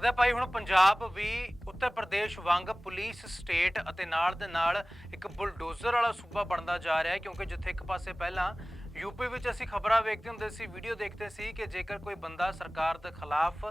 ਲੱਗਦਾ ਭਾਈ ਹੁਣ ਪੰਜਾਬ ਵੀ ਉੱਤਰ ਪ੍ਰਦੇਸ਼ ਵਾਂਗ ਪੁਲਿਸ, ਸਟੇਟ ਅਤੇ ਨਾਲ ਦੇ ਨਾਲ ਇੱਕ ਬੁਲਡੋਜ਼ਰ ਵਾਲਾ ਸੂਬਾ ਬਣਦਾ ਜਾ ਰਿਹਾ ਹੈ, ਕਿਉਂਕਿ ਜਿੱਥੇ ਇੱਕ ਪਾਸੇ ਪਹਿਲਾਂ ਯੂਪੀ ਵਿੱਚ ਅਸੀਂ ਖਬਰਾਂ ਵੇਖਦੇ ਹੁੰਦੇ ਸੀ, ਵੀਡੀਓ ਦੇਖਦੇ ਸੀ ਕਿ ਜੇਕਰ ਕੋਈ ਬੰਦਾ ਸਰਕਾਰ ਦੇ ਖਿਲਾਫ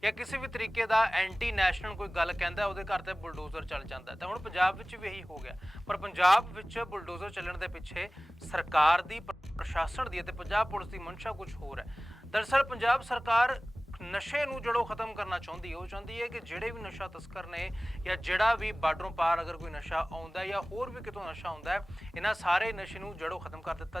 ਜਾਂ ਕਿਸੇ ਵੀ ਤਰੀਕੇ ਦਾ ਐਂਟੀ ਨੈਸ਼ਨਲ ਕੋਈ ਗੱਲ ਕਹਿੰਦਾ ਉਹਦੇ ਘਰ ਤੇ ਬੁਲਡੋਜ਼ਰ ਚੱਲ ਜਾਂਦਾ ਤਾਂ ਹੁਣ ਪੰਜਾਬ ਵਿੱਚ ਵੀ ਇਹੀ ਹੋ ਗਿਆ। ਪਰ ਪੰਜਾਬ ਵਿੱਚ ਬੁਲਡੋਜ਼ਰ ਚੱਲਣ ਦੇ ਪਿੱਛੇ ਸਰਕਾਰ ਦੀ, ਪ੍ਰਸ਼ਾਸਨ ਦੀ ਅਤੇ ਪੰਜਾਬ ਪੁਲਿਸ ਦੀ ਮਨਸ਼ਾ ਕੁਝ ਹੋਰ ਹੈ। ਦਰਅਸਲ ਪੰਜਾਬ ਸਰਕਾਰ ਨਸ਼ੇ ਨੂੰ ਜੜੋਂ ਖਤਮ ਕਰਨਾ ਚਾਹੁੰਦੀ ਹੈ, ਉਹ ਚਾਹੁੰਦੀ ਹੈ ਕਿ ਜਿਹੜੇ ਵੀ ਨਸ਼ਾ ਤਸਕਰ ਨੇ ਜਾਂ ਜਿਹੜਾ ਵੀ ਬਾਰਡਰੋਂ ਪਾਰ ਅਗਰ ਕੋਈ ਨਸ਼ਾ ਆਉਂਦਾ ਜਾਂ ਹੋਰ ਵੀ ਕਿਤੋਂ ਨਸ਼ਾ ਆਉਂਦਾ ਇਹਨਾਂ ਸਾਰੇ ਨਸ਼ੇ ਨੂੰ ਜੜੋਂ ਖਤਮ ਕਰ ਦਿੱਤਾ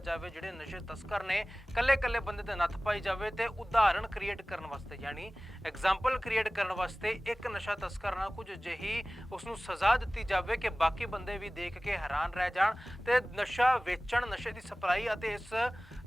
ਜਾਵੇ, ਜਿਹੜੇ ਨਸ਼ੇ ਤਸਕਰ ਨੇ ਕੱਲੇ ਕੱਲੇ ਬੰਦੇ ਤੇ ਨੱਥ ਪਾਈ ਜਾਵੇ ਤੇ ਉਦਾਹਰਣ ਕ੍ਰੀਏਟ ਕਰਨ ਵਾਸਤੇ, ਯਾਨੀ ਐਗਜ਼ਾਮਪਲ ਕ੍ਰੀਏਟ ਕਰਨ ਵਾਸਤੇ ਇੱਕ ਨਸ਼ਾ ਤਸਕਰ ਨਾਲ ਕੁਝ ਅਜਿਹੀ ਉਸ ਨੂੰ ਸਜ਼ਾ ਦਿੱਤੀ ਜਾਵੇ ਕਿ ਬਾਕੀ ਬੰਦੇ ਵੀ ਦੇਖ ਕੇ ਹੈਰਾਨ ਰਹਿ ਜਾਣ ਤੇ ਨਸ਼ਾ ਵੇਚਣ, ਨਸ਼ੇ ਦੀ ਸਪਲਾਈ ਅਤੇ ਇਸ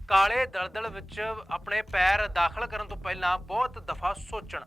ਕਾਲੇ ਦਲਦਲ ਵਿੱਚ ਆਪਣੇ ਪੈਰ ਦਾਖਲ ਕਰਨ ਤੋਂ ਪਹਿਲਾਂ ਬਹੁਤ ਦਫਾ ਸੋਚਣ।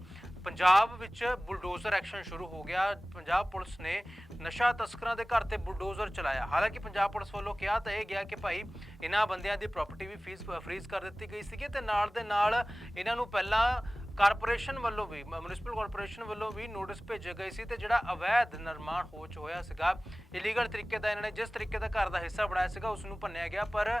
ਪੰਜਾਬ ਵਿੱਚ ਬੁਲਡੋਜ਼ਰ ਐਕਸ਼ਨ ਸ਼ੁਰੂ ਹੋ ਗਿਆ। ਪੰਜਾਬ ਪੁਲਿਸ ਨੇ ਨਸ਼ਾ ਤਸਕਰਾਂ ਦੇ ਘਰ ਤੇ ਬੁਲਡੋਜ਼ਰ ਚਲਾਇਆ। ਹਾਲਾਂਕਿ ਪੰਜਾਬ ਪੁਲਿਸ ਵੱਲੋਂ ਕਿਹਾ ਤਾਂ ਇਹ ਗਿਆ ਕਿ ਭਾਈ, ਇਹਨਾਂ ਬੰਦਿਆਂ ਦੀ ਪ੍ਰਾਪਰਟੀ ਵੀ ਫੀਸ, ਫਰੀਜ਼ ਕਰ ਦਿੱਤੀ ਗਈ ਸੀਗੀ ਤੇ ਨਾਲ ਦੇ ਨਾਲ ਇਹਨਾਂ ਨੂੰ ਪਹਿਲਾਂ ਕਾਰਪੋਰੇਸ਼ਨ ਵੱਲੋਂ ਵੀ ਮਿਊਨਿਸਪਲ ਕਾਰਪੋਰੇਸ਼ਨ ਵੱਲੋਂ ਵੀ ਨੋਟਿਸ ਭੇਜੇ ਗਏ ਸੀ ਤੇ ਜਿਹੜਾ ਅਵੈਧ ਨਿਰਮਾਣ ਹੋ ਚ ਹੋਇਆ ਸੀਗਾ ਇਲੀਗਲ ਤਰੀਕੇ ਦਾ ਇਹਨਾਂ ਨੇ ਜਿਸ ਤਰੀਕੇ ਦਾ ਘਰ ਦਾ ਹਿੱਸਾ ਬਣਾਇਆ ਸੀਗਾ ਉਸ ਨੂੰ ਭੰਨਿਆ ਗਿਆ। ਪਰ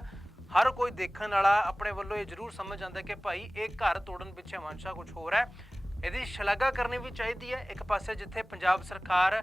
ਹਰ ਕੋਈ ਦੇਖਣ ਵਾਲਾ ਆਪਣੇ ਵੱਲੋਂ ਇਹ ਜ਼ਰੂਰ ਸਮਝ ਜਾਂਦਾ ਕਿ ਭਾਈ ਇਹ ਘਰ ਤੋੜਨ ਪਿੱਛੇ ਮਨਸ਼ਾ ਕੁਝ ਹੋਰ ਹੈ। ਇਹਦੀ ਸ਼ਲਾਘਾ ਕਰਨੀ ਵੀ ਚਾਹੀਦੀ ਹੈ। ਇੱਕ ਪਾਸੇ ਜਿੱਥੇ ਪੰਜਾਬ ਸਰਕਾਰ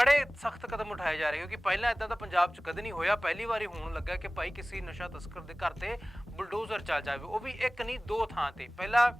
ਕੜੇ ਸਖਤ ਕਦਮ ਉਠਾਏ ਜਾ ਰਹੇ ਕਿਉਂਕਿ ਪਹਿਲਾਂ ਇਦਾਂ ਦਾ ਪੰਜਾਬ 'ਚ ਕਦੇ ਨਹੀਂ ਹੋਇਆ। ਪਹਿਲੀ ਵਾਰੀ ਹੋਣ ਲੱਗਾ ਕਿ ਭਾਈ ਕਿਸੇ ਨਸ਼ਾ ਤਸਕਰ ਦੇ ਘਰ ਤੇ ਬੁਲਡੋਜ਼ਰ ਚੱਲ ਜਾਵੇ। ਉਹ ਵੀ ਇੱਕ ਨਹੀਂ, ਦੋ ਥਾਂ ਤੇ। ਪਹਿਲਾਂ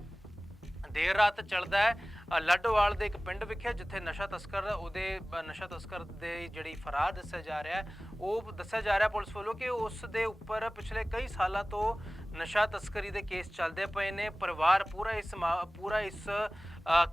ਦੇਰ ਰਾਤ ਚੱਲਦਾ ਹੈ। ਲੱਡੋਵਾਲ ਦੇ ਇੱਕ ਪਿੰਡ ਵਿਖੇ ਜਿੱਥੇ ਨਸ਼ਾ ਤਸਕਰ, ਉਹਦੇ ਨਸ਼ਾ ਤਸਕਰ ਦੇ ਜਿਹੜੀ ਫਰਾਰ ਦੱਸਿਆ ਜਾ ਰਿਹਾ ਹੈ, ਉਹ ਦੱਸਿਆ ਜਾ ਰਿਹਾ ਪੁਲਿਸ ਵੱਲੋਂ ਕਿ ਉਸ ਦੇ ਉੱਪਰ ਪਿਛਲੇ ਕਈ ਸਾਲਾਂ ਤੋਂ ਨਸ਼ਾ ਤਸਕਰੀ ਦੇ ਕੇਸ ਚੱਲਦੇ ਪਏ ਨੇ। ਪਰਿਵਾਰ ਪੂਰਾ ਇਸ ਮਾ- ਪੂਰਾ ਇਸ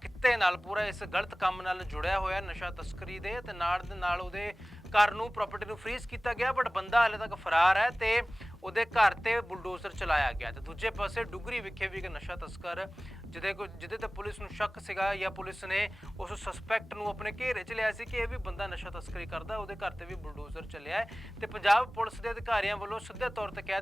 ਕਿੱਤੇ ਨਾਲ, ਪੂਰਾ ਇਸ ਗਲਤ ਕੰਮ ਨਾਲ ਜੁੜਿਆ ਹੋਇਆ ਨਸ਼ਾ ਤਸਕਰੀ ਦੇ ਤੇ ਨਾਲ ਦੇ ਨਾਲ ਉਹਦੇ ਘਰ ਨੂੰ ਪ੍ਰਾਪਰਟੀ ਨੂੰ ਫ੍ਰੀਜ਼ ਕੀਤਾ ਗਿਆ ਬਟ ਬੰਦਾ ਹਾਲੇ ਤੱਕ ਫਰਾਰ ਹੈ ਤੇ ਉਹਦੇ ਘਰ ਤੇ ਬੁਲਡੋਜ਼ਰ ਚਲਾਇਆ ਗਿਆ। ਤੇ ਦੂਜੇ ਪਾਸੇ ਡੁਗਰੀ ਵਿਖੇ ਵੀ ਇੱਕ ਨਸ਼ਾ ਤਸਕਰ, ਜਿਹਦੇ ਕੋ, ਜਿਹਦੇ ਤੇ ਪੁਲਿਸ ਨੂੰ ਸ਼ੱਕ ਸੀਗਾ ਜਾਂ ਪੁਲਿਸ ਨੇ ਉਸ ਸਸਪੈਕਟ ਨੂੰ ਆਪਣੇ ਘੇਰੇ 'ਚ ਲਿਆ ਸੀ ਕਿ ਇਹ ਵੀ ਬੰਦਾ ਨਸ਼ਾ ਤਸਕਰੀ ਕਰਦਾ, ਉਹਦੇ ਘਰ ਤੇ ਵੀ ਬੁਲਡੋਜ਼ਰ ਚੱਲਿਆ ਹੈ। ਤੇ ਪੰਜਾਬ ਪੁਲਿਸ ਦੇ ਅਧਿਕਾਰੀਆਂ ਵੱਲੋਂ ਸਿੱਧੇ ਤੌਰ ਤੇ ਕਹਿ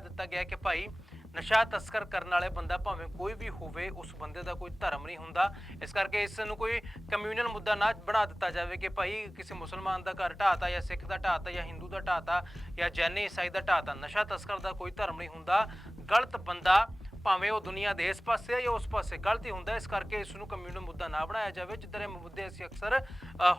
ਦਿੱਤਾ ਗਿਆ ਕਿ ਭਾਈ ਨਸ਼ਾ ਤਸਕਰ ਕਰਨ ਵਾਲੇ ਬੰਦਾ ਭਾਵੇਂ ਕੋਈ ਵੀ ਹੋਵੇ, ਉਸ ਬੰਦੇ ਦਾ ਕੋਈ ਧਰਮ ਨਹੀਂ ਹੁੰਦਾ। ਇਸ ਕਰਕੇ ਇਸ ਨੂੰ ਕੋਈ ਕਮਿਊਨਲ ਮੁੱਦਾ ਨਾ ਬਣਾ ਦਿੱਤਾ ਜਾਵੇ ਕਿ ਭਾਈ ਕਿਸੇ ਮੁਸਲਮਾਨ ਦਾ ਘਰ ਢਾਤਾ ਜਾਂ ਸਿੱਖ ਦਾ ਢਾਤਾ ਜਾਂ ਹਿੰਦੂ ਦਾ ਢਾਤਾ ਜਾਂ ਜੈਨੀ ਈਸਾਈ ਦਾ ਢਾਤਾ ਨਸ਼ਾ ਤਸਕਰ ਦਾ ਕੋਈ ਧਰਮ ਨਹੀਂ ਹੁੰਦਾ। ਗਲਤ ਬੰਦਾ ਭਾਵੇਂ ਉਹ ਦੁਨੀਆ ਦੇ ਇਸ ਪਾਸੇ ਜਾਂ ਉਸ ਪਾਸੇ ਗਲਤੀ ਹੁੰਦਾ, ਇਸ ਕਰਕੇ ਇਸ ਨੂੰ ਕਮਿਊਨਲ ਮੁੱਦਾ ਨਾ ਬਣਾਇਆ ਜਾਵੇ ਜਿੱਦਾਂ ਇਹ ਮੁੱਦੇ ਅਸੀਂ ਅਕਸਰ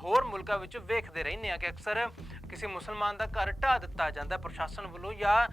ਹੋਰ ਮੁਲਕਾਂ ਵਿੱਚ ਵੇਖਦੇ ਰਹਿੰਦੇ ਹਾਂ ਕਿ ਅਕਸਰ ਕਿਸੇ ਮੁਸਲਮਾਨ ਦਾ ਘਰ ਢਾ ਦਿੱਤਾ ਜਾਂਦਾ ਪ੍ਰਸ਼ਾਸਨ ਵੱਲੋਂ ਜਾਂ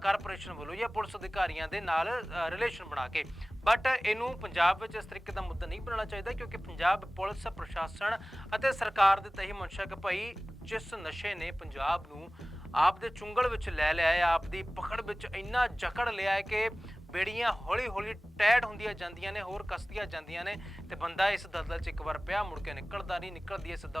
ਕਾਰਪੋਰੇਸ਼ਨ ਵੱਲੋਂ ਜਾਂ ਪੁਲਿਸ ਅਧਿਕਾਰੀਆਂ ਦੇ ਨਾਲ ਰਿਲੇਸ਼ਨ ਬਣਾ ਕੇ। ਬਟ ਇਹਨੂੰ ਪੰਜਾਬ ਵਿੱਚ ਇਸ ਤਰੀਕੇ ਦਾ ਮੁੱਦਾ ਨਹੀਂ ਬਣਾਉਣਾ ਚਾਹੀਦਾ ਕਿਉਂਕਿ ਪੰਜਾਬ ਪੁਲਿਸ, ਪ੍ਰਸ਼ਾਸਨ ਅਤੇ ਸਰਕਾਰ ਦੇ ਤਹੀ ਮਨਸ਼ਾ ਕਿ ਭਾਈ ਜਿਸ ਨਸ਼ੇ ਨੇ ਪੰਜਾਬ ਨੂੰ ਆਪ ਦੇ ਚੁੰਗਲ ਵਿੱਚ ਲੈ ਲਿਆ ਹੈ, ਆਪ ਦੀ ਪਕੜ ਵਿੱਚ ਇੰਨਾ ਜਕੜ ਲਿਆ ਹੈ ਕਿ ਬੇੜੀਆਂ ਹੌਲੀ ਹੌਲੀ ਟੈਟ ਹੁੰਦੀਆਂ ਜਾਂਦੀਆਂ ਨੇ, ਹੋਰ ਕਸਦੀਆਂ ਜਾਂਦੀਆਂ ਨੇ ਤੇ ਬੰਦਾ ਇਸ ਦਲਦਲ 'ਚ ਇੱਕ ਵਾਰ ਪਿਆ, ਮੁੜ ਕੇ ਨਿਕਲਦਾ ਨਹੀਂ, ਨਿਕਲਦੀ ਹੈ ਸਿੱਧਾ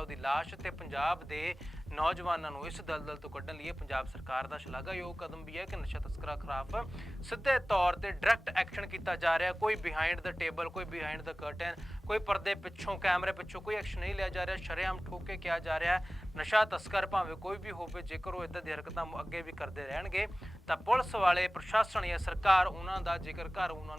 ਉਹਦੀ ਲਾਸ਼ ਤੇ ਪੰਜਾਬ ਦੇ ਨੌਜਵਾਨਾਂ ਨੂੰ ਇਸ ਦਲਦਲ ਤੋਂ ਕੱਢਣ ਲਈ ਪੰਜਾਬ ਸਰਕਾਰ ਦਾ ਸ਼ਲਾਘਾਯੋਗ ਕਦਮ ਵੀ ਹੈ ਕਿ ਨਸ਼ਾ ਤਸਕਰਾਂ ਖਿਲਾਫ ਸਿੱਧੇ ਤੌਰ ਤੇ ਡਾਇਰੈਕਟ ਐਕਸ਼ਨ ਕੀਤਾ ਜਾ ਰਿਹਾ, ਕੋਈ ਬਿਹਾਈਂਡ ਦਾ ਟੇਬਲ ਕੋਈ ਬਿਹਾਈਂਡ ਦਾ ਕਰਟਨ ਕੋਈ ਪਰਦੇ ਪਿੱਛੋਂ, ਕੈਮਰੇ ਪਿੱਛੋਂ ਕੋਈ ਐਕਸ਼ਨ ਨਹੀਂ ਲਿਆ ਜਾ ਰਿਹਾ, ਸ਼ਰੇਆਮ ਠੋਕ ਕੇ ਕਿਹਾ ਜਾ ਰਿਹਾ ਨਸ਼ਾ ਤਸਕਰ ਭਾਵੇਂ ਕੋਈ ਵੀ ਹੋਵੇ, ਜੇਕਰ ਉਹ ਇਦਾਂ ਦੀ ਹਰਕਤਾਂ ਅੱਗੇ ਵੀ ਕਰਦੇ ਰਹਿਣਗੇ, ਤਾਂ ਪੁਲਿਸ ਵਾਲੇ, ਪ੍ਰਸ਼ਾਸਨ ਜਾਂ ਸਰਕਾਰ ਉਹਨਾਂ ਦਾ ਜੇਕਰ ਘਰ ਉਹਨਾਂ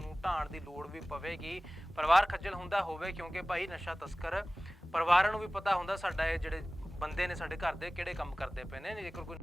ਨੂੰ ਢਾਣ ਦੀ ਲੋੜ ਵੀ ਪਵੇਗੀ। ਪਰਿਵਾਰ ਖੱਜਲ ਹੁੰਦਾ ਹੋਵੇ ਕਿਉਂਕਿ ਭਾਈ ਨਸ਼ਾ ਤਸਕਰ, ਪਰਿਵਾਰਾਂ ਨੂੰ ਵੀ ਪਤਾ ਹੁੰਦਾ ਸਾਡਾ ਇਹ ਜਿਹੜੇ ਬੰਦੇ ਨੇ ਸਾਡੇ ਘਰ ਦੇ ਕਿਹੜੇ ਕੰਮ ਕਰਦੇ ਪਏ ਨੇ, ਜੇਕਰ ਕੋਈ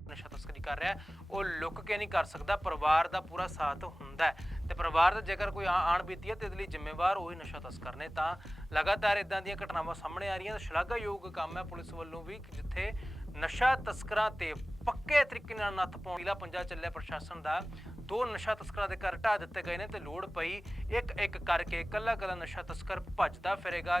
ਨਸ਼ਾ ਤਸਕਰੀ ਕਰ ਰਿਹਾ, ਉਹ ਲੁੱਕ ਕੇ ਨਹੀਂ ਕਰ ਸਕਦਾ, ਪਰਿਵਾਰ ਦਾ ਪੂਰਾ ਸਾਥ ਹੁੰਦਾ ਤੇ ਪਰਿਵਾਰ ਦਾ ਜੇਕਰ ਕੋਈ ਆ- ਆਣ ਬੀਤੀ ਹੈ ਤੇ ਇਹਦੇ ਲਈ ਜ਼ਿੰਮੇਵਾਰ ਉਹੀ ਨਸ਼ਾ ਤਸਕਰ ਨੇ। ਤਾਂ ਲਗਾਤਾਰ ਇਦਾਂ ਦੀਆਂ ਘਟਨਾਵਾਂ ਸਾਹਮਣੇ ਆ ਰਹੀਆਂ, ਸ਼ਲਾਘਾਯੋਗ ਕੰਮ ਹੈ ਪੁਲਿਸ ਵੱਲੋਂ ਵੀ, ਜਿੱਥੇ ਨਸ਼ਾ ਤਸਕਰਾਂ ਤੇ ਪੱਕੇ ਤਰੀਕੇ ਨਾਲ ਨੱਥ ਪਾਉਣ ਜ਼ਿਲ੍ਹਾ ਪੰਜਾਬ ਚੱਲਿਆ ਪ੍ਰਸ਼ਾਸਨ ਦਾ। ਦੋ ਨਸ਼ਾ ਤਸਕਰਾਂ ਦੇ ਘਰ ਢਾਹ ਦਿੱਤੇ ਗਏ ਨੇ ਤੇ ਲੋੜ ਪਈ ਇੱਕ ਇੱਕ ਕਰਕੇ ਕੱਲਾ ਕੱਲਾ ਨਸ਼ਾ ਤਸਕਰ ਭੱਜਦਾ ਫਿਰੇਗਾ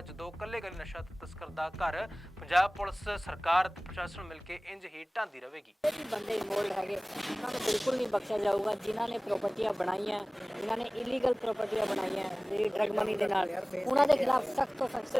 ਜਦੋਂ ਕੱਲੇ ਕੱਲੇ ਨਸ਼ਾ ਤਸਕਰ ਦਾ ਘਰ ਪੰਜਾਬ ਪੁਲਿਸ ਸਰਕਾਰ ਤੇ ਪ੍ਰਸ਼ਾਸਨ ਮਿਲ ਕੇ ਇੰਜ ਹੀ ਢਾਂਦੀ ਰਹੇਗੀ। ਜਿਹੜੇ ਵੀ ਬੰਦੇ ਇਨਵੋਲਡ ਹੈਗੇ ਉਹਨਾਂ ਨੂੰ ਬਿਲਕੁਲ ਨਹੀਂ ਬਖਸ਼ਿਆ ਜਾਊਗਾ ਜਿਨ੍ਹਾਂ ਨੇ ਪ੍ਰਾਪਰਟੀਆਂ ਬਣਾਈਆਂ ਜਿਨ੍ਹਾਂ ਨੇ ਇਲੀਗਲ ਪ੍ਰਾਪਰਟੀਆਂ ਬਣਾਈਆਂ ਜਿਹੜੀ ਡਰਗ ਮਨੀ ਦੇ ਨਾਲ। ਉਹਨਾਂ ਦੇ ਖਿਲਾਫ ਸਖਤ ਤੋਂ ਸਖਤ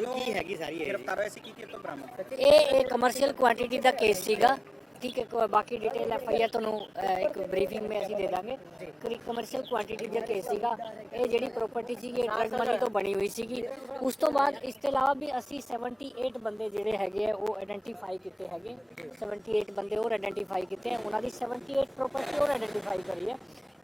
ਕੀ ਹੈਗੀ ਸਾਰੀ ਇਹ? ਗ੍ਰਿਫਤਾਰ ਹੋਏ ਸੀ? ਕੀ ਕੀ ਤੋਂ ਬਰਾਮਦ ਇਹ ਇਹ ਕਮਰਸ਼ੀਅਲ ਕੁਆਂਟੀਟੀ ਦਾ ਕੇਸ ਸੀਗਾ। ਠੀਕ ਹੈ ਕੋ- ਬਾਕੀ ਡਿਟੇਲ ਐਫ ਆਈ ਆਰ ਤੁਹਾਨੂੰ ਅਹ, ਇੱਕ ਬਰੀਫਿੰਗ ਵਿੱਚ ਅਸੀਂ ਦੇ ਦਾਂਗੇ। ਕਿ ਕਮਰਸ਼ੀਅਲ ਕੁਆਂਟੀਟੀ ਦਾ ਕੇਸ ਸੀਗਾ। ਇਹ ਜਿਹੜੀ ਪ੍ਰਾਪਰਟੀ ਸੀਗੀ ਇਹ ਡਰਗ ਮਨੀ ਤੋਂ ਬਣੀ ਹੋਈ ਸੀਗੀ। ਉਸ ਤੋਂ ਬਾਅਦ ਇਸ ਤੋਂ ਇਲਾਵਾ ਵੀ ਅਸੀਂ 78 ਬੰਦੇ ਜਿਹੜੇ ਹੈਗੇ ਆ ਉਹ ਆਇਡੈਂਟੀਫਾਈ ਕੀਤੇ ਹੈਗੇ। 78 ਬੰਦੇ ਹੋਰ ਆਇਡੈਂਟੀਫਾਈ ਕੀਤੇ ਆ। ਉਹਨਾਂ ਦੀ 78 ਪ੍ਰਾਪਰਟੀ ਹੋਰ ਆਇਡੈਂਟੀਫਾਈ ਕਰੀ ਹੈ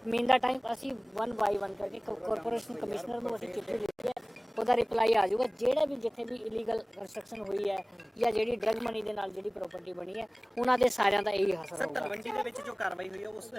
ਮੀਨ ਦਾ ਟਾਈਮ ਅਸੀਂ ਵਨ ਬਾਈ ਵਨ ਕਰਕੇ ਕਾਰਪੋਰੇਸ਼ਨ ਕਮਿਸ਼ਨਰ ਨੂੰ ਅਸੀਂ ਚਿੱਠੀ ਲਿਖੀ ਹੈ ਉਹਦਾ ਰਿਪਲਾਈ ਆ ਜਾਊਗਾ ਜਿਹੜੇ ਵੀ ਜਿੱਥੇ ਵੀ ਇਲੀਗਲ ਕੰਸਟਰਕਸ਼ਨ ਹੋਈ ਹੈ ਜਾਂ ਜਿਹੜੀ ਡਰਗ ਮਨੀ ਦੇ ਨਾਲ ਜਿਹੜੀ ਪ੍ਰਾਪਰਟੀ ਬਣੀ ਹੈ ਉਹਨਾਂ ਦੇ ਸਾਰਿਆਂ ਦਾ ਇਹੀ ਹਸਰ ਸਰ ਹੋਊਗਾ। ਤਲਵੰਡੀ ਦੇ ਵਿੱਚ ਜੋ ਕਾਰਵਾਈ ਹੋਈ ਹੈ ਉਸ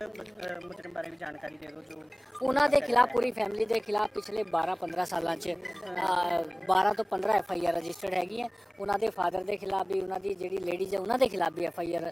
ਮੁਜਰਮ ਬਾਰੇ ਵੀ ਜਾਣਕਾਰੀ ਦੇ ਦਿਓ ਜੋ ਉਹਨਾਂ ਦੇ ਖਿਲਾਫ ਪੂਰੀ ਫੈਮਿਲੀ ਦੇ ਖਿਲਾਫ ਪਿਛਲੇ 12-15 ਸਾਲਾਂ 'ਚ ਅਹ, 12 ਤੋਂ 15 ਐਫ ਆਈ ਆਰ ਰਜਿਸਟਰਡ ਹੈਗੀਆਂ। ਉਹਨਾਂ ਦੇ ਫਾਦਰ ਦੇ ਖਿਲਾਫ ਵੀ ਉਹਨਾਂ ਦੀ ਜਿਹੜੀ ਲੇਡੀਜ਼ ਹੈ ਉਹਨਾਂ ਦੇ ਖਿਲਾਫ ਵੀ ਐਫ ਆਈ ਆਰ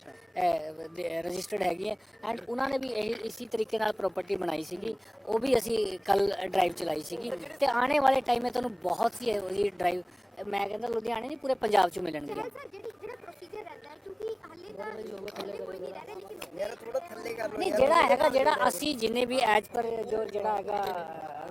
ਰਜਿਸਟਰਡ ਹੈਗੀਆਂ। ਐਂਡ ਉਹਨਾਂ ਨੇ ਵੀ ਇਹ ਇਸੇ ਤਰੀਕੇ ਨਾਲ ਪ੍ਰਾਪਰਟੀ ਬਣਾਈ ਸੀਗੀ। ਉਹ ਵੀ ਅਸੀਂ ਕੱਲ ਡਰਾਈਵ ਚਲਾਈ ਸੀਗੀ। ਤੇ ਆਉਣੇ ਵਾਲੇ ਟਾਈਮ 'ਤੇ ਤੁਹਾਨੂੰ ਬਹੁਤ ਸੀ ਉਹਦੀ ਡਰਾਈਵ ਮੈਂ ਕਹਿੰਦਾ ਲੁਧਿਆਣੇ ਨਹੀਂ ਪੂਰੇ ਪੰਜਾਬ 'ਚ ਮਿਲਣਗੇ। ਸਰ ਜਿਹੜੀ ਜਿਹੜਾ ਪ੍ਰੋਸੀਜਰ ਰਹਿੰਦਾ ਹੈ ਕਿਉਂਕਿ ਹਾਲੇ ਤਾਂ ਹਾਲੇ ਕੋਈ ਨਹੀਂ ਰਹਿ ਰਿਹਾ ਲੇਕਿਨ ਯਾਰ ਥੋੜਾ ਥੱਲੇ ਕਰ ਨਹੀਂ ਜਿਹੜਾ ਹੈਗਾ ਜਿਹੜਾ ਅਸੀਂ ਜਿੰਨੇ ਵੀ ਐਜ ਪਰ ਜੋ ਜਿਹੜਾ ਹੈਗਾ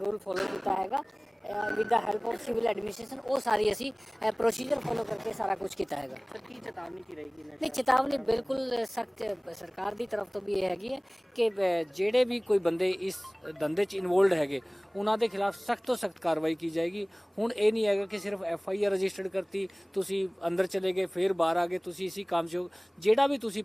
ਰੂਲ ਫੋਲੋ ਕੀਤਾ ਹੈਗਾ with the help of civil administration ਉਹ ਸਾਰੀ ਅਸੀਂ ਪ੍ਰੋਸੀਜਰ ਫੋਲੋ ਕਰਕੇ ਸਾਰਾ ਕੁਝ ਕੀਤਾ ਹੈਗਾ। ਸਰ ਕੀ ਚੇਤਾਵਨੀ ਕੀ ਰਹੇਗੀ ਨਹੀਂ ਚੇਤਾਵਨੀ ਬਿਲਕੁਲ ਸਖਤ ਸਰਕਾਰ ਦੀ ਤਰਫ ਤੋਂ ਵੀ ਇਹ ਹੈਗੀ ਹੈ ਕਿ ਜਿਹੜੇ ਵੀ ਕੋਈ ਬੰਦੇ ਇਸ ਧੰਦੇ 'ਚ ਇਨਵੋਲਡ ਹੈਗੇ ਉਹਨਾਂ ਦੇ ਖਿਲਾਫ ਸਖਤ ਤੋਂ ਸਖਤ ਕਾਰਵਾਈ ਕੀ ਜਾਏਗੀ। ਹੁਣ ਇਹ ਨਹੀਂ ਹੈਗਾ ਕਿ ਸਿਰਫ ਐਫ ਆਈ ਆਰ ਰਜਿਸਟਰਡ ਕਰਤੀ ਤੁਸੀਂ ਅੰਦਰ ਚਲੇ ਗਏ ਫਿਰ ਬਾਹਰ ਆ ਗਏ ਤੁਸੀਂ ਇਸੀ ਕੰਮ 'ਚ ਜਿਹੜਾ ਵੀ ਤੁਸੀਂ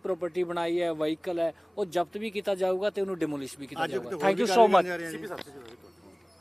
ਪ੍ਰਾਪਰਟੀ ਬਣਾਈ ਹੈ ਵਹੀਕਲ ਹੈ ਉਹ ਜ਼ਬਤ ਵੀ ਕੀਤਾ ਜਾਊਗਾ ਤੇ ਉਹਨੂੰ ਡਿਮੋਲਿਸ਼ ਵੀ ਕੀਤਾ ਜਾਊਗਾ। ਥੈਂਕ ਯੂ ਸੋ ਮਚ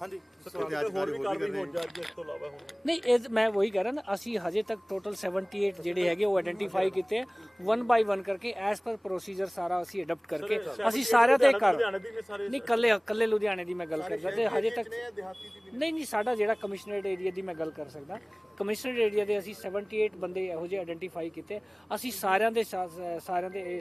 ਹਾਂਜੀ। ਸਰਕਾਰ ਹੋਰ ਵੀ ਕਾਰਵਾਈ ਹੋ ਜਾਏ ਇਸ ਤੋਂ ਇਲਾਵਾ ਹੁਣ ਨਹੀਂ ਇਹ ਮੈਂ ਵਹੀ ਕਹਿ ਰਿਹਾ ਨਾ ਅਸੀਂ ਹਜੇ ਤੱਕ ਟੋਟਲ 78 ਜਿਹੜੇ ਹੈਗੇ ਉਹ ਆਇਡੈਂਟੀਫਾਈ ਕੀਤੇ ਆ ਵਨ ਬਾਈ ਵਨ ਕਰਕੇ ਐਸ ਪਰ ਪ੍ਰੋਸੀਜਰ ਸਾਰਾ ਅਸੀਂ ਅਡਾਪਟ ਕਰਕੇ ਅਸੀਂ ਸਾਰਿਆਂ ਤੇ ਕਰ ਲੁਧਿਆਣੇ ਦੀ ਨਹੀਂ ਕੱਲੇ ਕੱਲੇ ਲੁਧਿਆਣੇ ਦੀ ਮੈਂ ਗੱਲ ਕਰਦਾ ਤੇ ਹਜੇ ਤੱਕ ਨਹੀਂ ਨਹੀਂ ਸਾਡਾ ਜਿਹੜਾ ਕਮਿਸ਼ਨਰੇਟ ਏਰੀਆ ਦੀ ਮੈਂ ਗੱਲ ਕਰ ਸਕਦਾ ਕਮਿਸ਼ਨਰੇਟ ਏਰੀਆ ਦੇ ਅਸੀਂ 78 ਬੰਦੇ ਇਹੋ ਜਿਹੇ ਆਇਡੈਂਟੀਫਾਈ ਕੀਤੇ ਅਸੀਂ ਸਾਰਿਆਂ ਦੇ ਸਾਰਿਆਂ ਦੇ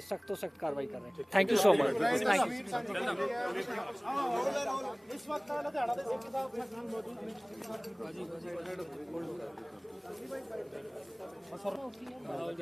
ਸਖਤ ਤੋਂ ਸਖਤ ਕਾਰਵਾਈ ਕਰ ਰਹੇ ਹਾਂ thank you so much thank you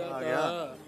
ਆ ਗਿਆ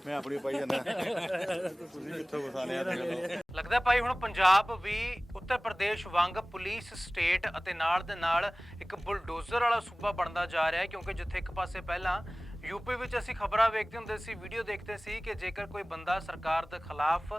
ਮੈਂ ਆਪਣੀ ਪਾਈ ਜਾਂਦਾ। ਤੁਸੀਂ ਕਿੱਥੋਂ ਵਸਾਲਿਆ ਦੇਖ ਲਓ ਲੱਗਦਾ ਭਾਈ ਹੁਣ ਪੰਜਾਬ ਵੀ ਉੱਤਰ ਪ੍ਰਦੇਸ਼ ਵਾਂਗ ਪੁਲਿਸ, ਸਟੇਟ ਅਤੇ ਨਾਲ ਦੇ ਨਾਲ ਇੱਕ ਬੁਲਡੋਜ਼ਰ ਵਾਲਾ ਸੂਬਾ ਬਣਦਾ ਜਾ ਰਿਹਾ ਹੈ, ਕਿਉਂਕਿ ਜਿੱਥੇ ਇੱਕ ਪਾਸੇ ਪਹਿਲਾਂ ਯੂਪੀ ਵਿੱਚ ਅਸੀਂ ਖਬਰਾਂ ਵੇਖਦੇ ਹੁੰਦੇ ਸੀ, ਵੀਡੀਓ ਦੇਖਦੇ ਸੀ ਕਿ ਜੇਕਰ ਕੋਈ ਬੰਦਾ ਸਰਕਾਰ ਦੇ ਖਿਲਾਫ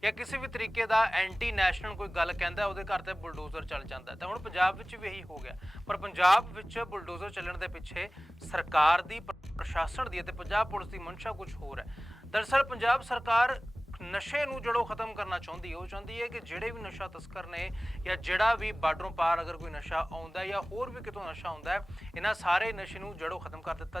ਜਾਂ ਕਿਸੇ ਵੀ ਤਰੀਕੇ ਦਾ ਐਂਟੀ ਨੈਸ਼ਨਲ ਕੋਈ ਗੱਲ ਕਹਿੰਦਾ, ਉਹਦੇ ਘਰ ਤੇ ਬੁਲਡੋਜ਼ਰ ਚੱਲ ਜਾਂਦਾ। ਤਾਂ ਹੁਣ ਪੰਜਾਬ ਵਿੱਚ ਵੀ ਇਹੀ ਹੋ ਗਿਆ। ਪਰ ਪੰਜਾਬ ਵਿੱਚ ਬੁਲਡੋਜ਼ਰ ਚੱਲਣ ਦੇ ਪਿੱਛੇ ਸਰਕਾਰ ਦੀ, ਪ੍ਰਸ਼ਾਸਨ ਦੀ ਅਤੇ ਪੰਜਾਬ ਪੁਲਿਸ ਦੀ ਮਨਸ਼ਾ ਕੁਝ ਹੋਰ ਹੈ। ਦਰਅਸਲ ਪੰਜਾਬ ਸਰਕਾਰ ਨਸ਼ੇ ਨੂੰ ਜੜੋਂ ਖਤਮ ਕਰਨਾ ਚਾਹੁੰਦੀ ਹੈ, ਉਹ ਚਾਹੁੰਦੀ ਹੈ ਕਿ ਜਿਹੜੇ ਵੀ ਨਸ਼ਾ ਤਸਕਰ ਨੇ ਜਾਂ ਜਿਹੜਾ ਵੀ ਬਾਰਡਰੋਂ ਪਾਰ ਅਗਰ ਕੋਈ ਨਸ਼ਾ ਆਉਂਦਾ ਜਾਂ ਹੋਰ ਵੀ ਕਿਤੋਂ ਨਸ਼ਾ ਆਉਂਦਾ ਹੈ, ਇਹਨਾਂ ਸਾਰੇ ਨਸ਼ੇ ਨੂੰ ਜੜੋਂ ਖਤਮ ਕਰ ਦਿੱਤਾ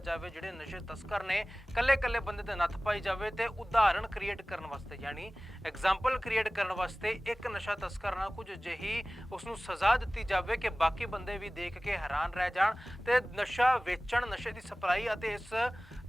ਜਾਵੇ, ਜਿਹੜੇ ਨਸ਼ੇ ਤਸਕਰ ਨੇ ਕੱਲੇ ਕੱਲੇ ਬੰਦੇ ਤੇ ਨੱਥ ਪਾਈ ਜਾਵੇ ਤੇ ਉਦਾਹਰਣ ਕ੍ਰੀਏਟ ਕਰਨ ਵਾਸਤੇ, ਯਾਨੀ ਐਗਜ਼ਾਮਪਲ ਕ੍ਰੀਏਟ ਕਰਨ ਵਾਸਤੇ ਇੱਕ ਨਸ਼ਾ ਤਸਕਰ ਨਾਲ ਕੁਝ ਅਜਿਹੀ ਉਸ ਨੂੰ ਸਜ਼ਾ ਦਿੱਤੀ ਜਾਵੇ ਕਿ ਬਾਕੀ ਬੰਦੇ ਵੀ ਦੇਖ ਕੇ ਹੈਰਾਨ ਰਹਿ ਜਾਣ ਤੇ ਨਸ਼ਾ ਵੇਚਣ, ਨਸ਼ੇ ਦੀ ਸਪਲਾਈ ਅਤੇ ਇਸ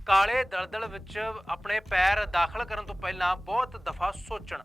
ਕਾਲੇ ਦਲਦਲ ਵਿੱਚ ਆਪਣੇ ਪੈਰ ਦਾਖਲ ਕਰਨ ਤੋਂ ਪਹਿਲਾਂ ਬਹੁਤ ਦਫਾ ਸੋਚਣ।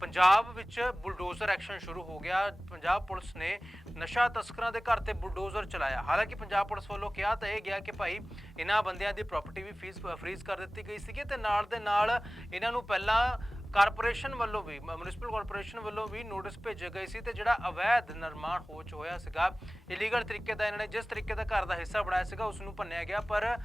ਪੰਜਾਬ ਵਿੱਚ ਬੁਲਡੋਜ਼ਰ ਐਕਸ਼ਨ ਸ਼ੁਰੂ ਹੋ ਗਿਆ। ਪੰਜਾਬ ਪੁਲਿਸ ਨੇ ਨਸ਼ਾ ਤਸਕਰਾਂ ਦੇ ਘਰ ਤੇ ਬੁਲਡੋਜ਼ਰ ਚਲਾਇਆ। ਹਾਲਾਂਕਿ ਪੰਜਾਬ ਪੁਲਿਸ ਵੱਲੋਂ ਕਿਹਾ ਤਾਂ ਇਹ ਗਿਆ ਕਿ ਭਾਈ, ਇਹਨਾਂ ਬੰਦਿਆਂ ਦੀ ਪ੍ਰਾਪਰਟੀ ਵੀ ਫੀਸ ਫਰੀਜ਼ ਕਰ ਦਿੱਤੀ ਗਈ ਸੀਗੀ ਤੇ ਨਾਲ ਦੇ ਨਾਲ ਇਹਨਾਂ ਨੂੰ ਪਹਿਲਾਂ ਕਾਰਪੋਰੇਸ਼ਨ ਵੱਲੋਂ ਵੀ ਮਿਊਨਿਸਪਲ ਕਾਰਪੋਰੇਸ਼ਨ ਵੱਲੋਂ ਵੀ ਨੋਟਿਸ ਭੇਜੇ ਗਏ ਸੀ ਤੇ ਜਿਹੜਾ ਅਵੈਧ ਨਿਰਮਾਣ ਹੋ ਚ ਹੋਇਆ ਸੀਗਾ ਇਲੀਗਲ ਤਰੀਕੇ ਦਾ ਇਹਨਾਂ ਨੇ ਜਿਸ ਤਰੀਕੇ ਦਾ ਘਰ ਦਾ ਹਿੱਸਾ ਬਣਾਇਆ ਸੀਗਾ, ਉਸ ਨੂੰ ਭੰਨਿਆ ਗਿਆ, ਪਰ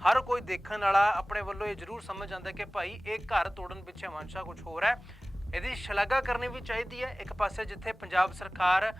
ਹਰ ਕੋਈ ਦੇਖਣ ਵਾਲਾ ਆਪਣੇ ਵੱਲੋਂ ਇਹ ਜ਼ਰੂਰ ਸਮਝ ਜਾਂਦਾ ਕਿ ਭਾਈ ਇਹ ਘਰ ਤੋੜਨ ਪਿੱਛੇ ਮਨਸ਼ਾ ਕੁਝ ਹੋਰ ਹੈ। ਇਹਦੀ ਸ਼ਲਾਘਾ ਕਰਨੀ ਵੀ ਚਾਹੀਦੀ ਹੈ। ਇੱਕ ਪਾਸੇ ਜਿੱਥੇ ਪੰਜਾਬ ਸਰਕਾਰ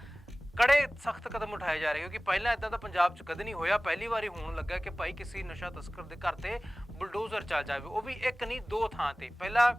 ਕੜੇ ਸਖਤ ਕਦਮ ਉਠਾਏ ਜਾ ਰਹੇ, ਕਿਉਂਕਿ ਪਹਿਲਾਂ ਇਦਾਂ ਦਾ ਪੰਜਾਬ 'ਚ ਕਦੇ ਨਹੀਂ ਹੋਇਆ। ਪਹਿਲੀ ਵਾਰੀ ਹੋਣ ਲੱਗਾ ਕਿ ਭਾਈ ਕਿਸੇ ਨਸ਼ਾ ਤਸਕਰ ਦੇ ਘਰ ਤੇ ਬੁਲਡੋਜ਼ਰ ਚੱਲ ਜਾਵੇ। ਉਹ ਵੀ ਇੱਕ ਨਹੀਂ, ਦੋ ਥਾਂ ਤੇ। ਪਹਿਲਾਂ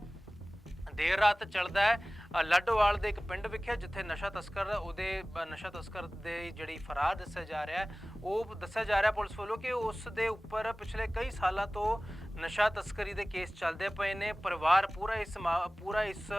ਦੇਰ ਰਾਤ ਚੱਲਦਾ ਹੈ। ਲੱਡੋਵਾਲ ਦੇ ਇੱਕ ਪਿੰਡ ਵਿਖੇ ਜਿੱਥੇ ਨਸ਼ਾ ਤਸਕਰ, ਉਹਦੇ ਨਸ਼ਾ ਤਸਕਰ ਦੇ ਜਿਹੜੀ ਫਰਾਰ ਦੱਸਿਆ ਜਾ ਰਿਹਾ ਉਹ ਦੱਸਿਆ ਜਾ ਰਿਹਾ ਪੁਲਿਸ ਵੱਲੋਂ ਕਿ ਉਸ ਦੇ ਉੱਪਰ ਪਿਛਲੇ ਕਈ ਸਾਲਾਂ ਤੋਂ ਨਸ਼ਾ ਤਸਕਰੀ ਦੇ ਕੇਸ ਚੱਲਦੇ ਪਏ ਨੇ। ਪਰਿਵਾਰ ਪੂਰਾ ਇਸ ਪੂਰਾ ਇਸ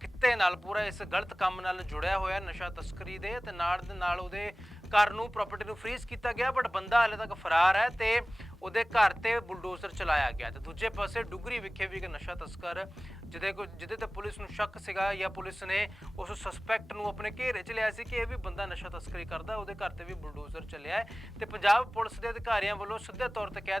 ਕਿੱਤੇ ਨਾਲ, ਪੂਰਾ ਇਸ ਗਲਤ ਕੰਮ ਨਾਲ ਜੁੜਿਆ ਹੋਇਆ ਨਸ਼ਾ ਤਸਕਰੀ ਦੇ ਤੇ ਨਾਲ ਦੇ ਨਾਲ ਉਹਦੇ ਘਰ ਨੂੰ ਪ੍ਰਾਪਰਟੀ ਨੂੰ ਫ੍ਰੀਜ਼ ਕੀਤਾ ਗਿਆ ਬਟ ਬੰਦਾ ਹਾਲੇ ਤੱਕ ਫਰਾਰ ਹੈ ਤੇ ਉਹਦੇ ਘਰ ਤੇ ਬੁਲਡੋਜ਼ਰ ਚਲਾਇਆ ਗਿਆ। ਤੇ ਦੂਜੇ ਪਾਸੇ ਡੁਗਰੀ ਵਿਖੇ ਵੀ ਇੱਕ ਨਸ਼ਾ ਤਸਕਰ, ਜਿਹਦੇ ਕੋ, ਜਿਹਦੇ ਤੇ ਪੁਲਿਸ ਨੂੰ ਸ਼ੱਕ ਸੀਗਾ ਜਾਂ ਪੁਲਿਸ ਨੇ ਉਸ ਸਸਪੈਕਟ ਨੂੰ ਆਪਣੇ ਘੇਰੇ 'ਚ ਲਿਆ ਸੀ ਕਿ ਇਹ ਵੀ ਬੰਦਾ ਨਸ਼ਾ ਤਸਕਰੀ ਕਰਦਾ, ਉਹਦੇ ਘਰ ਤੇ ਵੀ ਬੁਲਡੋਜ਼ਰ ਚੱਲਿਆ ਹੈ। ਤੇ ਪੰਜਾਬ ਪੁਲਿਸ ਦੇ ਅਧਿਕਾਰੀਆਂ ਵੱਲੋਂ ਸਿੱਧੇ ਤੌਰ ਤੇ ਕਹਿ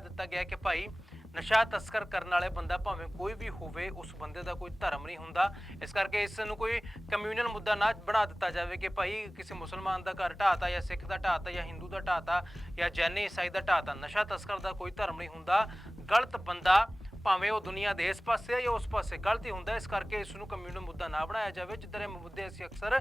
ਦਿੱਤਾ ਗਿਆ ਕਿ ਭਾਈ ਨਸ਼ਾ ਤਸਕਰ ਕਰਨ ਵਾਲੇ ਬੰਦਾ ਭਾਵੇਂ ਕੋਈ ਵੀ ਹੋਵੇ, ਉਸ ਬੰਦੇ ਦਾ ਕੋਈ ਧਰਮ ਨਹੀਂ ਹੁੰਦਾ। ਇਸ ਕਰਕੇ ਇਸ ਨੂੰ ਕੋਈ ਕਮਿਊਨਲ ਮੁੱਦਾ ਨਾ ਬਣਾ ਦਿੱਤਾ ਜਾਵੇ ਕਿ ਭਾਈ ਕਿਸੇ ਮੁਸਲਮਾਨ ਦਾ ਘਰ ਢਾਤਾ ਜਾਂ ਸਿੱਖ ਦਾ ਢਾਤਾ ਜਾਂ ਹਿੰਦੂ ਦਾ ਢਾਤਾ ਜਾਂ ਜੈਨੀ ਈਸਾਈ ਦਾ ਢਾਤਾ ਨਸ਼ਾ ਤਸਕਰ ਦਾ ਕੋਈ ਧਰਮ ਨਹੀਂ ਹੁੰਦਾ। ਗਲਤ ਬੰਦਾ ਭਾਵੇਂ ਉਹ ਦੁਨੀਆ ਦੇ ਇਸ ਪਾਸੇ ਜਾਂ ਉਸ ਪਾਸੇ ਗਲਤੀ ਹੁੰਦਾ ਇਸ ਕਰਕੇ ਇਸ ਨੂੰ ਕਮਿਊਨਲ ਮੁੱਦਾ ਨਾ ਬਣਾਇਆ ਜਾਵੇ ਜਿੱਦਾਂ ਇਹ ਮੁੱਦੇ ਅਸੀਂ ਅਕਸਰ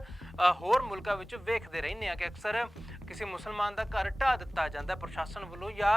ਹੋਰ ਮੁਲਕਾਂ ਵਿੱਚ ਵੇਖਦੇ ਰਹਿੰਦੇ ਹਾਂ ਕਿ ਅਕਸਰ ਕਿਸੇ ਮੁਸਲਮਾਨ ਦਾ ਘਰ ਢਾ ਦਿੱਤਾ ਜਾਂਦਾ ਪ੍ਰਸ਼ਾਸਨ ਵੱਲੋਂ ਜਾਂ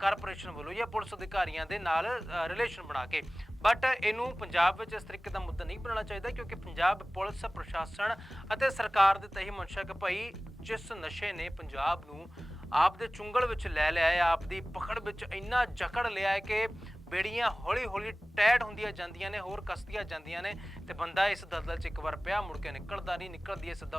ਕਾਰਪੋਰੇਸ਼ਨ ਵੱਲੋਂ ਜਾਂ ਪੁਲਿਸ ਅਧਿਕਾਰੀਆਂ ਦੇ ਨਾਲ ਰਿਲੇਸ਼ਨ ਬਣਾ ਕੇ। ਬਟ ਇਹਨੂੰ ਪੰਜਾਬ ਵਿੱਚ ਇਸ ਤਰੀਕੇ ਦਾ ਮੁੱਦਾ ਨਹੀਂ ਬਣਾਉਣਾ ਚਾਹੀਦਾ, ਕਿਉਂਕਿ ਪੰਜਾਬ ਪੁਲਿਸ, ਪ੍ਰਸ਼ਾਸਨ ਅਤੇ ਸਰਕਾਰ ਦੇ ਤਹੀ ਮਨਸ਼ਾ ਕਿ ਭਾਈ ਜਿਸ ਨਸ਼ੇ ਨੇ ਪੰਜਾਬ ਨੂੰ ਆਪ ਦੇ ਚੁੰਗਲ ਵਿੱਚ ਲੈ ਲਿਆ ਹੈ, ਆਪ ਦੀ ਪਕੜ ਵਿੱਚ ਇੰਨਾ ਜਕੜ ਲਿਆ ਹੈ ਕਿ ਬੇੜੀਆਂ ਹੌਲੀ ਹੌਲੀ ਟੈਟ ਹੁੰਦੀਆਂ ਜਾਂਦੀਆਂ ਨੇ, ਹੋਰ ਕਸਦੀਆਂ ਜਾਂਦੀਆਂ ਨੇ ਤੇ ਬੰਦਾ ਇਸ ਦਲਦਲ 'ਚ ਇੱਕ ਵਾਰ ਪਿਆ, ਮੁੜ ਕੇ ਨਿਕਲਦਾ ਨਹੀਂ, ਨਿਕਲਦੀ ਹੈ ਸਿੱਧਾ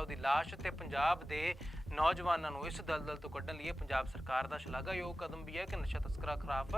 ਉਹਦੀ ਲਾਸ਼ ਤੇ ਪੰਜਾਬ ਦੇ ਨੌਜਵਾਨਾਂ ਨੂੰ ਇਸ ਦਲਦਲ ਤੋਂ ਕੱਢਣ ਲਈ ਪੰਜਾਬ ਸਰਕਾਰ ਦਾ ਸ਼ਲਾਘਾਯੋਗ ਕਦਮ ਵੀ ਹੈ ਕਿ ਨਸ਼ਾ ਤਸਕਰਾਂ ਖਿਲਾਫ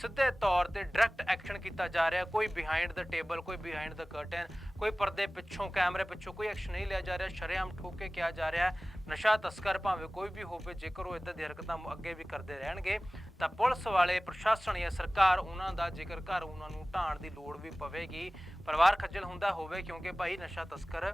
ਸਿੱਧੇ ਤੌਰ ਤੇ ਡਾਇਰੈਕਟ ਐਕਸ਼ਨ ਕੀਤਾ ਜਾ ਰਿਹਾ ਕੋਈ ਬਿਹਾਈਂਡ ਦ ਟੇਬਲ ਕੋਈ ਬਿਹਾਈਂਡ ਦ ਕਰਟਨ ਕੋਈ ਪਰਦੇ ਪਿੱਛੋਂ, ਕੈਮਰੇ ਪਿੱਛੋਂ ਕੋਈ ਐਕਸ਼ਨ ਨਹੀਂ ਲਿਆ ਜਾ ਰਿਹਾ। ਸ਼ਰੇਆਮ ਠੋਕ ਕੇ ਕਿਹਾ ਜਾ ਰਿਹਾ ਨਸ਼ਾ ਤਸਕਰ ਭਾਵੇਂ ਕੋਈ ਵੀ ਹੋਵੇ, ਜੇਕਰ ਉਹ ਇਦਾਂ ਦੀ ਹਰਕਤਾਂ ਅੱਗੇ ਵੀ ਕਰਦੇ ਰਹਿਣਗੇ, ਤਾਂ ਪੁਲਿਸ ਵਾਲੇ, ਪ੍ਰਸ਼ਾਸਨ ਜਾਂ ਸਰਕਾਰ ਉਹਨਾਂ ਦਾ ਜੇਕਰ ਘਰ ਉਹਨਾਂ ਨੂੰ ਢਾਣ ਦੀ ਲੋੜ ਵੀ ਪਵੇਗੀ। ਪਰਿਵਾਰ ਖੱਜਲ ਹੁੰਦਾ ਹੋਵੇ, ਕਿਉਂਕਿ ਭਾਈ ਨਸ਼ਾ ਤਸਕਰ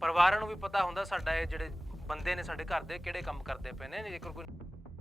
ਪਰਿਵਾਰਾਂ ਨੂੰ ਵੀ ਪਤਾ ਹੁੰਦਾ, ਸਾਡਾ ਇਹ ਜਿਹੜੇ ਬੰਦੇ ਨੇ ਸਾਡੇ ਘਰ ਦੇ ਕਿਹੜੇ ਕੰਮ ਕਰਦੇ ਪਏ ਨੇ ਜੇਕਰ ਕੋਈ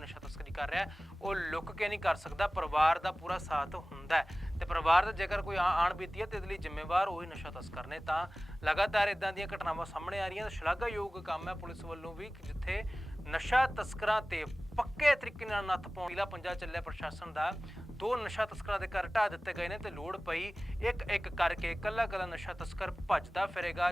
ਨਸ਼ਾ ਤਸਕਰੀ ਕਰ ਰਿਹਾ ਉਹ ਲੁੱਕ ਕੇ ਨਹੀਂ ਕਰ ਸਕਦਾ, ਪਰਿਵਾਰ ਦਾ ਪੂਰਾ ਸਾਥ ਹੁੰਦਾ ਹੈ। ਤੇ ਪਰਿਵਾਰ ਦਾ ਜੇਕਰ ਕੋਈ ਆ- ਆਣ ਬੀਤੀ ਹੈ ਤੇ ਇਹਦੇ ਲਈ ਜ਼ਿੰਮੇਵਾਰ ਉਹੀ ਨਸ਼ਾ ਤਸਕਰ ਨੇ। ਤਾਂ ਲਗਾਤਾਰ ਇਦਾਂ ਦੀਆਂ ਘਟਨਾਵਾਂ ਸਾਹਮਣੇ ਆ ਰਹੀਆਂ ਤਾਂ ਸ਼ਲਾਘਾਯੋਗ ਕੰਮ ਹੈ ਪੁਲਿਸ ਵੱਲੋਂ ਵੀ, ਜਿੱਥੇ ਨਸ਼ਾ ਤਸਕਰਾਂ ਤੇ ਪੱਕੇ ਤਰੀਕੇ ਨਾਲ ਨੱਥ ਪਾਉਣ ਲਾ ਪੰਜਾ ਚੱਲਿਆ ਪ੍ਰਸ਼ਾਸਨ ਦਾ। ਦੋ ਨਸ਼ਾ ਤਸਕਰਾਂ ਦੇ ਘਰ ਢਾਹ ਦਿੱਤੇ ਗਏ ਨੇ ਤੇ ਲੋੜ ਪਈ ਇੱਕ ਇੱਕ ਕਰਕੇ ਕੱਲਾ ਕੱਲਾ ਨਸ਼ਾ ਤਸਕਰ ਭੱਜਦਾ ਫਿਰੇਗਾ,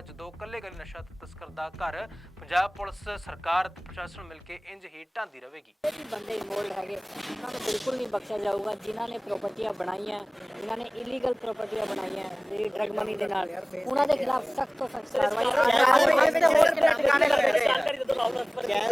ਜਦੋਂ ਕੱਲੇ ਕੱਲੇ ਨਸ਼ਾ ਤਸਕਰ ਦਾ ਘਰ ਪੰਜਾਬ ਪੁਲਿਸ, ਸਰਕਾਰ ਤੇ ਪ੍ਰਸ਼ਾਸਨ ਮਿਲ ਕੇ ਇੰਜ ਹੀ ਢਾਂਦੀ ਰਹੇਗੀ। ਜਿਹੜੇ ਵੀ ਬੰਦੇ ਇਨਵੋਲਡ ਹੈਗੇ। ਉਹਨਾਂ ਨੂੰ ਬਿਲਕੁਲ ਨਹੀਂ ਬਖਸ਼ਿਆ ਜਾਊਗਾ ਜਿਨ੍ਹਾਂ ਨੇ ਪ੍ਰਾਪਰਟੀਆਂ ਬਣਾਈਆਂ ਜਿਨ੍ਹਾਂ ਨੇ ਇਲੀਗਲ ਪ੍ਰਾਪਰਟੀਆਂ ਬਣਾਈਆਂ ਜਿਹੜੀ ਡਰਗ ਮਨੀ ਦੇ ਨਾਲ। ਉਹਨਾਂ ਦੇ ਖਿਲਾਫ ਸਖਤ ਤੋਂ ਸਖਤ ਕਾਰਵਾਈ ਕੈਦ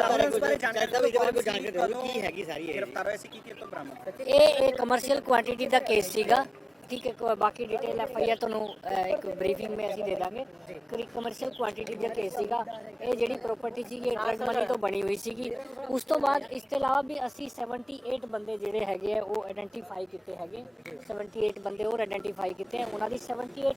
ਬਾਰੇ ਕੁਝ ਕੈਦ ਬਾਰੇ ਕੋਈ ਜਾਣਕਾਰੀ ਦਿਓ। ਕੀ ਹੈਗੀ ਸਾਰੀ ਇਹ? ਗ੍ਰਿਫਤਾਰ ਹੋਏ ਸੀ ਕੀ ਕੀ ਤੋਂ ਬਰਾਮਦ? ਇਹ ਇਹ ਕਮਰਸ਼ੀਅਲ ਕੁਆਂਟੀਟੀ ਦਾ ਕੇਸ ਸੀਗਾ। ਠੀਕ ਹੈ ਬਾਕੀ ਡਿਟੇਲ ਐਫ ਆਈ ਆਰ ਤੁਹਾਨੂੰ ਇੱਕ ਬਰੀਫਿੰਗ ਵਿੱਚ ਅਸੀਂ ਦੇ ਦਾਂਗੇ। ਕਿ ਕਮਰਸ਼ੀਅਲ ਕੁਆਂਟੀਟੀ ਦਾ ਕੇਸ ਸੀਗਾ। ਇਹ ਜਿਹੜੀ ਪ੍ਰਾਪਰਟੀ ਸੀਗੀ, ਇਹ ਡਰਗ ਮਨੀ ਤੋਂ ਬਣੀ ਹੋਈ ਸੀਗੀ। ਉਸ ਤੋਂ ਬਾਅਦ ਇਸ ਤੋਂ ਇਲਾਵਾ ਵੀ ਅਸੀਂ 78 ਬੰਦੇ ਜਿਹੜੇ ਹੈਗੇ ਆ, ਉਹ ਆਇਡੈਂਟੀਫਾਈ ਕੀਤੇ ਹੈਗੇ। 78 ਬੰਦੇ ਹੋਰ ਆਇਡੈਂਟੀਫਾਈ ਕੀਤੇ ਆ। ਉਹਨਾਂ ਦੀ 78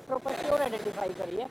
ਪ੍ਰਾਪਰਟੀ ਹੋਰ ਆਇਡੈਂਟੀਫਾਈ ਕਰੀ ਹੈ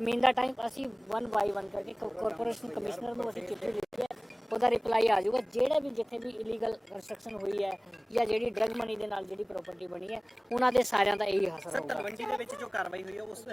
ਮੀਨ ਦਾ ਟਾਈਮ ਅਸੀਂ ਵਨ ਬਾਈ ਵਨ ਕਰਕੇ ਕਾਰਪੋਰੇਸ਼ਨ ਕਮਿਸ਼ਨਰ ਨੂੰ ਅਸੀਂ ਚਿੱਠੀ ਦਿੱਤੀ ਹੈ ਉਹਦਾ ਰਿਪਲਾਈ ਆ ਜਾਊਗਾ। ਜਿਹੜੇ ਵੀ ਜਿੱਥੇ ਵੀ ਇਲੀਗਲ ਕੰਸਟਰਕਸ਼ਨ ਹੋਈ ਹੈ ਜਾਂ ਜਿਹੜੀ ਡਰਗ ਮਨੀ ਦੇ ਨਾਲ ਜਿਹੜੀ ਪ੍ਰਾਪਰਟੀ ਬਣੀ ਹੈ ਉਹਨਾਂ ਦੇ ਸਾਰਿਆਂ ਦਾ ਇਹੀ ਹਸਰ ਸਰ ਹੋਊਗਾ। ਤਲਵੰਡੀ ਦੇ ਵਿੱਚ ਜੋ ਕਾਰਵਾਈ ਹੋਈ ਹੈ ਉਸ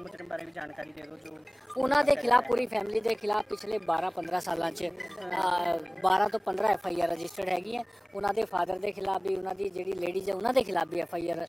ਮੁਜਰਮ ਬਾਰੇ ਵੀ ਜਾਣਕਾਰੀ ਦੇ ਦਿਓ ਜੋ ਉਹਨਾਂ ਦੇ ਖਿਲਾਫ ਪੂਰੀ ਫੈਮਿਲੀ ਦੇ ਖਿਲਾਫ ਪਿਛਲੇ 12-15 ਸਾਲਾਂ 'ਚ ਅਹ, 12 ਤੋਂ 15 ਐਫ ਆਈ ਆਰ ਰਜਿਸਟਰਡ ਹੈਗੀਆਂ। ਉਹਨਾਂ ਦੇ ਫਾਦਰ ਦੇ ਖਿਲਾਫ ਵੀ ਉਹਨਾਂ ਦੀ ਜਿਹੜੀ ਲੇਡੀਜ਼ ਹੈ ਉਹਨਾਂ ਦੇ ਖਿਲਾਫ ਵੀ ਐਫ ਆਈ ਆਰ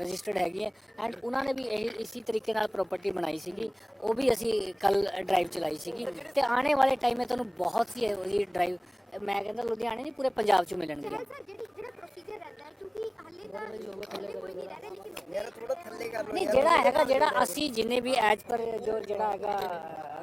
ਰਜਿਸਟਰਡ ਹੈਗੀਆਂ। ਐਂਡ ਉਹਨਾਂ ਨੇ ਵੀ ਇਹ ਇਸੇ ਤਰੀਕੇ ਨਾਲ ਪ੍ਰਾਪਰਟੀ ਬਣਾਈ ਸੀਗੀ। ਉਹ ਵੀ ਅਸੀਂ ਕੱਲ ਡਰਾਈਵ ਚਲਾਈ ਸੀਗੀ। ਤੇ ਆਉਣੇ ਵਾਲੇ ਟਾਈਮ 'ਤੇ ਤੁਹਾਨੂੰ ਬਹੁਤ ਸੀ ਉਹਦੀ ਡਰਾਈਵ ਮੈਂ ਕਹਿੰਦਾ ਲੁਧਿਆਣੇ ਨਹੀਂ ਪੂਰੇ ਪੰਜਾਬ 'ਚ ਮਿਲਣਗੇ। ਸਰ ਜਿਹੜੀ ਜਿਹੜਾ ਪ੍ਰੋਸੀਜਰ ਰਹਿੰਦਾ ਹੈ ਕਿਉਂਕਿ ਹਾਲੇ ਤਾਂ ਹਾਲੇ ਕੋਈ ਨਹੀਂ ਰਹਿ ਰਿਹਾ ਲੇਕਿਨ ਯਾਰ ਥੋੜਾ ਥੱਲੇ ਕਰ ਨਹੀਂ ਜਿਹੜਾ ਹੈਗਾ ਜਿਹੜਾ ਅਸੀਂ ਜਿੰਨੇ ਵੀ ਐਜ ਪਰ ਜੋ ਜਿਹੜਾ ਹੈਗਾ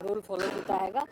ਰੂਲ ਫੋਲੋ ਕੀਤਾ ਹੈਗਾ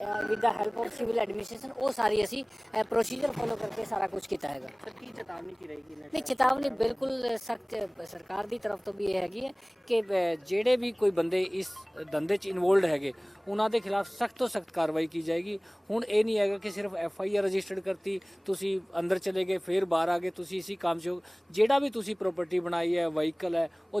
with the help of civil administration ਉਹ ਸਾਰੀ ਅਸੀਂ ਪ੍ਰੋਸੀਜਰ ਫੋਲੋ ਕਰਕੇ ਸਾਰਾ ਕੁਝ ਕੀਤਾ ਹੈਗਾ। ਸਰ ਕੀ ਚੇਤਾਵਨੀ ਕੀ ਰਹੇਗੀ ਨਹੀਂ ਚੇਤਾਵਨੀ ਬਿਲਕੁਲ ਸਖਤ ਸਰਕਾਰ ਦੀ ਤਰਫ ਤੋਂ ਵੀ ਇਹ ਹੈਗੀ ਹੈ ਕਿ ਜਿਹੜੇ ਵੀ ਕੋਈ ਬੰਦੇ ਇਸ ਧੰਦੇ 'ਚ ਇਨਵੋਲਡ ਹੈਗੇ ਉਹਨਾਂ ਦੇ ਖਿਲਾਫ ਸਖਤ ਤੋਂ ਸਖਤ ਕਾਰਵਾਈ ਕੀ ਜਾਏਗੀ। ਹੁਣ ਇਹ ਨਹੀਂ ਹੈਗਾ ਕਿ ਸਿਰਫ ਐਫ ਆਈ ਆਰ ਰਜਿਸਟਰਡ ਕਰਤੀ ਤੁਸੀਂ ਅੰਦਰ ਚਲੇ ਗਏ ਫਿਰ ਬਾਹਰ ਆ ਗਏ ਤੁਸੀਂ ਇਸੀ ਕੰਮ 'ਚ ਹੋ। ਜਿਹੜਾ ਵੀ ਤੁਸੀਂ ਪ੍ਰਾਪਰਟੀ ਬਣਾਈ ਹੈ ਵਹੀਕਲ ਹੈ ਉਹ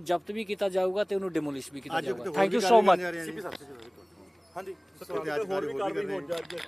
ਜ਼ਬਤ ਵੀ ਕੀਤਾ ਜਾਊਗਾ ਤੇ ਉਹਨੂੰ ਡਿਮੋਲਿਸ਼ ਵੀ ਕੀਤਾ ਜਾਊਗਾ। ਥੈਂਕ ਯੂ ਸੋ ਮਚ ਹਾਂਜੀ ਹੋਰ ਵੀ ਕਾਰਵਾਈ ਹੋ ਜਾਏ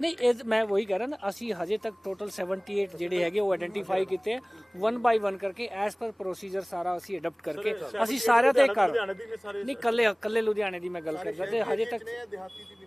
ਨਹੀਂ ਇਹ ਮੈਂ ਵਹੀ ਕਹਿ ਰਿਹਾ ਨਾ ਅਸੀਂ ਹਜੇ ਤੱਕ ਟੋਟਲ 78 ਜਿਹੜੇ ਹੈਗੇ ਉਹ ਆਇਡੈਂਟੀਫਾਈ ਕੀਤੇ ਵਨ ਬਾਈ ਵਨ ਕਰਕੇ ਐਸ ਪਰ ਪ੍ਰੋਸੀਜਰ ਸਾਰਾ ਅਸੀਂ ਅਡਾਪਟ ਕਰਕੇ ਅਸੀਂ ਸਾਰਿਆਂ ਤੇ ਕਰ ਨਹੀਂ ਕੱਲੇ ਕੱਲੇ ਲੁਧਿਆਣੇ ਦੀ ਮੈਂ ਗੱਲ ਕਰਦਾ ਤੇ ਹਜੇ ਤੱਕ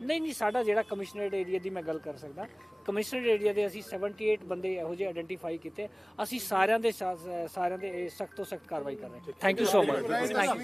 ਨਹੀਂ ਨਹੀਂ ਸਾਡਾ ਜਿਹੜਾ ਕਮਿਸ਼ਨਰੇਟ ਏਰੀਆ ਦੀ ਮੈਂ ਗੱਲ ਕਰ ਸਕਦਾ ਕਮਿਸ਼ਨਰੇਟ ਏਰੀਆ ਦੇ ਅਸੀਂ 78 ਬੰਦੇ ਇਹੋ ਜਿਹੇ ਆਇਡੈਂਟੀਫਾਈ ਕੀਤੇ ਅਸੀਂ ਸਾਰਿਆਂ ਦੇ ਸਾਰਿਆਂ ਦੇ ਸਖਤ ਤੋਂ ਸਖਤ ਕਾਰਵਾਈ ਕਰ ਰਹੇ ਹਾਂ thank you so much thank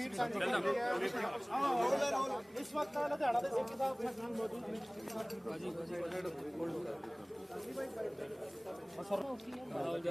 you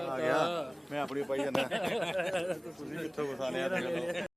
ਆ ਗਿਆ। ਮੈਂ ਆਪਣੀ ਪਾਈ ਜਾਂਦਾ। ਤੁਸੀਂ ਕਿੱਥੋਂ ਵਸਾਨੇ ਆ